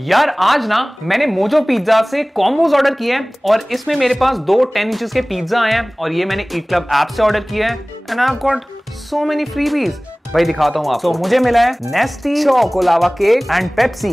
यार आज ना मैंने मोजो पिज्जा से कॉम्बोज ऑर्डर किए हैं और इसमें मेरे पास दो टेन इंचेस के पिज्जा आए हैं और ये मैंने ईट क्लब ऐप से ऑर्डर किया है and I got so many freebies भाई दिखाता हूँ आपको। So, मुझे मिला है nasty choco lava cake and Pepsi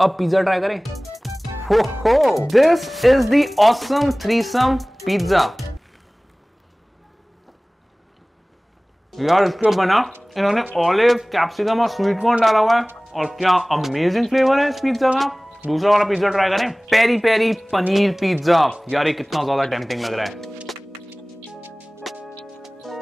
अब पिज्जा ट्राई करें। हो हो। This is the awesome threesome pizza यार, इसके बना इन्होंने ऑलिव कैप्सिकम और स्वीट कॉर्न डाला हुआ है। और क्या अमेजिंग फ्लेवर है इस पिज्जा का? दूसरा वाला पिज्जा ट्राई करें। पेरी पेरी पनीर पिज्जा यार, ये कितना ज़्यादा टेम्पटिंग लग रहा है।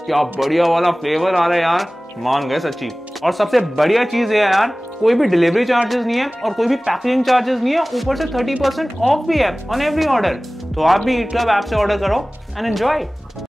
क्या बढ़िया वाला फ्लेवर आ रहा है यार। मान गए सच्ची। और सबसे बढ़िया चीज़ ये है यार, कोई भी डिलीवरी चार्जेस नहीं है और कोई भी पैकेजिंग चार्जेस नहीं है। ऊपर से 30% ऑफ़ भी है ऑन एवरी ऑर्डर तो आप भी ईट क्लब ऐप से ऑर्डर करो एंड एंजॉय